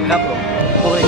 นครับผมโอ้ย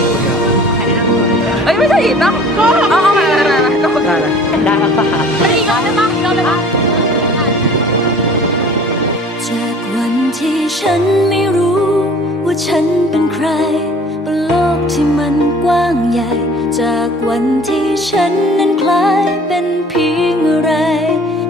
เอ้ยไม่ใช่อีกนะก็เอาเอาใหม่ใหม่ใหม่ใหม่ก็ได้ไหมได้แล้วค่ะไม่อีกรอบได้ปะอีกรอบได้ปะจากวันที่ฉันไม่รู้ ว่าฉันเป็นใครบนโลกที่มันกว้างใหญ่ จากวันที่ฉันนั้นคล้ายเป็นเพียงอะไร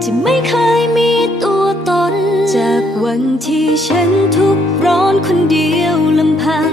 ที่ไม่เคยมีตัวตนจาก วันที่ฉันทุกร้อนคนเดียวลำพัง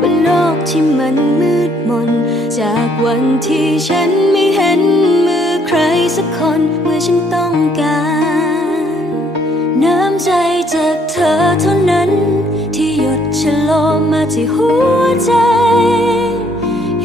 บนโลกที่มันมืดมน จากวันที่ฉันไม่เห็นมือใครสักคนเมื่อฉันต้องการ น้ำใจจากเธอเท่านั้น ที่หยดชะโลมมาที่หัวใจ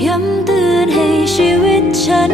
ย้ำเตือนให้ชีวิตฉัน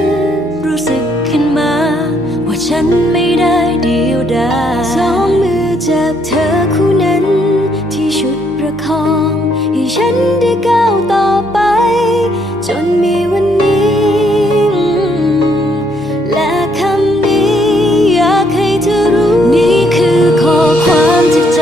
รู้สึกขึ้นมา ว่าฉันไม่ได้เดียวดาย จากเธอคู่นั้น ที่ชุดประคอง ให้ฉันได้ก้าวต่อไป จนมีวันนี้ และคำนี้อยากให้เธอรู้ นี่คือข้อความจากใจ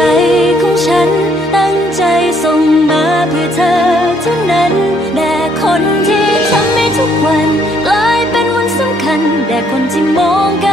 ของฉัน ตั้งใจส่งมาเพื่อเธอเท่านั้น แด่คนที่ทำให้ทุกวัน กลายเป็นวันสำคัญ แด่คนที่มองกัน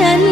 ฉัน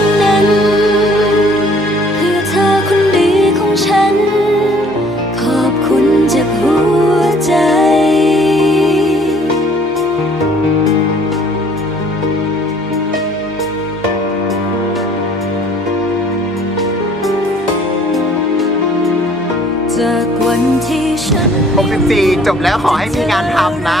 จากวันที่ฉัน64 จบแล้วขอให้มีงานทำนะ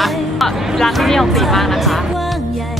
รักพี่หกสี่มากนะคะ กว้างใหญ่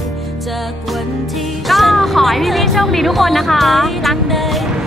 จากวันที่ก็ขอให้พี่ๆโชคดีทุกคนนะคะ รัก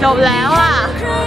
จบแล้วอะ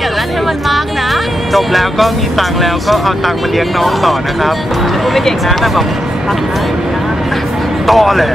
อยากเล่นให้มันมากนะ จบแล้วก็มีตังค์แล้วก็เอาตังค์มาเลี้ยงน้องต่อนะครับพูดไม่เก่งนะแต่แบบรักนะอย่างนี้นะต่อเลย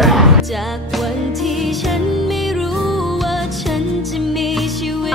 จากวันที่ฉันไม่รู้ว่าฉันจะมีชีวิต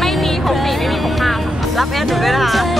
ไม่มีหกสี่ไม่มีหกห้าค่ะรับแอดหนูด้วยนะคะ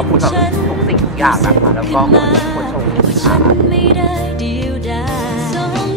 อบคุณสำหรับทุกสิ่งทุกอย่างนะคะแล้วก็ขอให้ทุกคนโชคดีว่าค่ะ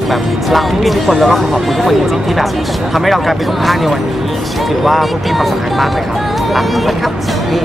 แบบรักพี่ๆทุกคนแล้วก็ขอขอบคุณทุกคนจริงๆที่แบบทำให้เรากลายเป็นทุกท่าในวันนี้ถือว่าพวกพี่ความสำคัญมากเลยครับรักทุกคนครับนี่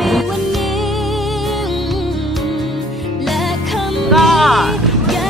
ก็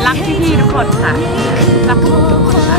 รักพี่ๆทุกคนค่ะรักทุกคนค่ะ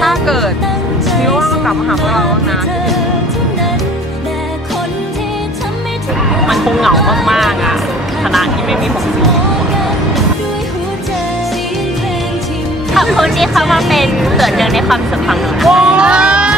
ถ้าเกิดคิดว่ากลับมาหาพวกเราบ้านะ คงเหงามากๆอะคณะที่ไม่มีหกสี่ขอบคุณที่เข้ามาเป็นส่วนหนึ่งในความสุขของหนูนะคะ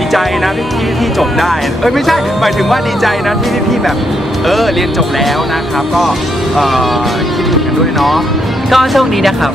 ดีใจนะที่พี่พี่จบได้ เอ้ยไม่ใช่ หมายถึงว่าดีใจนะที่พี่พี่แบบ เออเรียนจบแล้วนะครับ ก็เออคิดถึงกัน ด้วยเนาะก็โชคดีนะครับ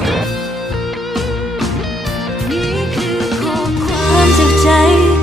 นี่คือข้อความจากใจ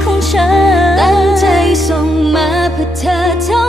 ของฉันตั้งใจส่งมาเพื่อเธอเท่า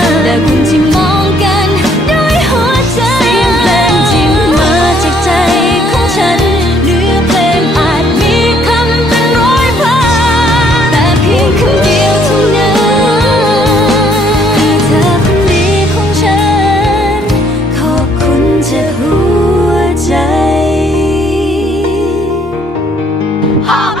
all